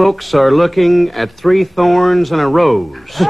folks are looking at three thorns and a rose.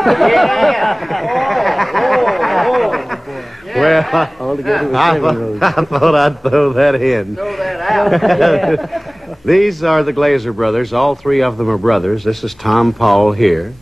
Oh, oh, oh. Well, I, Altogether with I, seven rows. thought, I thought I'd throw that in. Throw that out. These are the Glaser brothers. All three of them are brothers. This is Tompall here.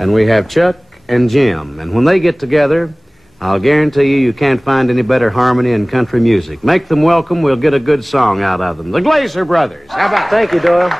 And we have Chuck and Jim. And when they get together, I'll guarantee you you can't find any better harmony in country music. Make them welcome, we'll get a good song out of them. The Glaser brothers. How about Thank you, Doyle.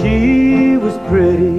She was pretty.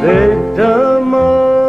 Victim of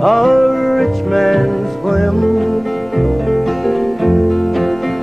a rich man's whim.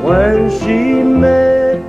When she met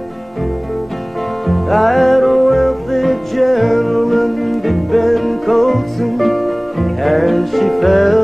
that wealthy gentleman, Big Ben Colson, and she fell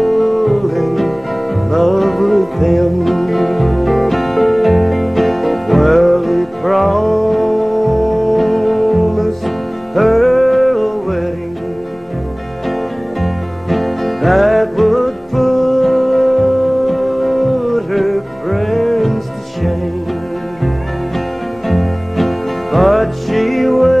she waited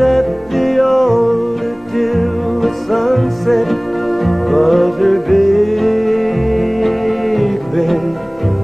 at the altar till the sunset, but her big Ben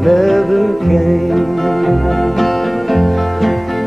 never came.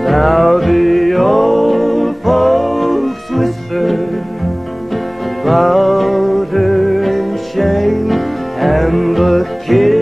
Now the old folks whispered about her in shame, and the kids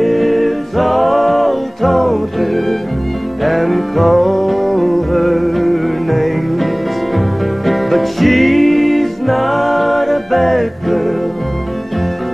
bad girl,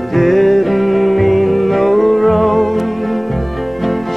didn't mean no wrong.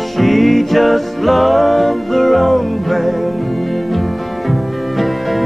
She just loved the wrong man,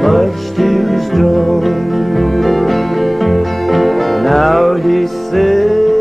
much too strong. Now he sits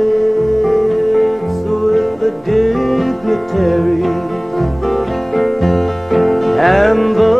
with the dignitaries and the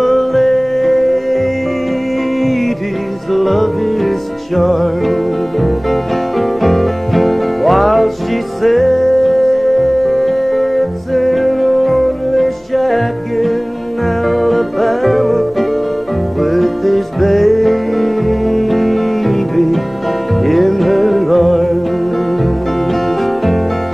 ladies love his charm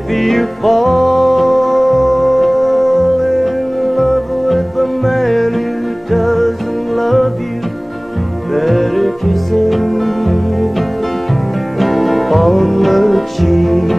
If you fall in love with a man who doesn't love you, better kiss him on the cheek.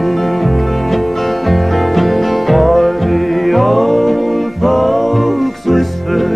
For the old folks whisper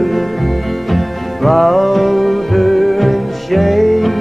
her in shame,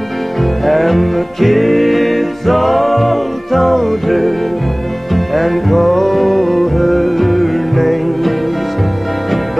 and the kids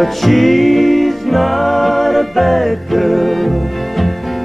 But she's not a bad girl,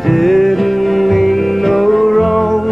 didn't mean no wrong.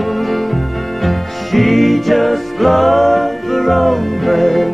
She just loved the wrong man,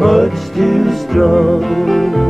much too strong.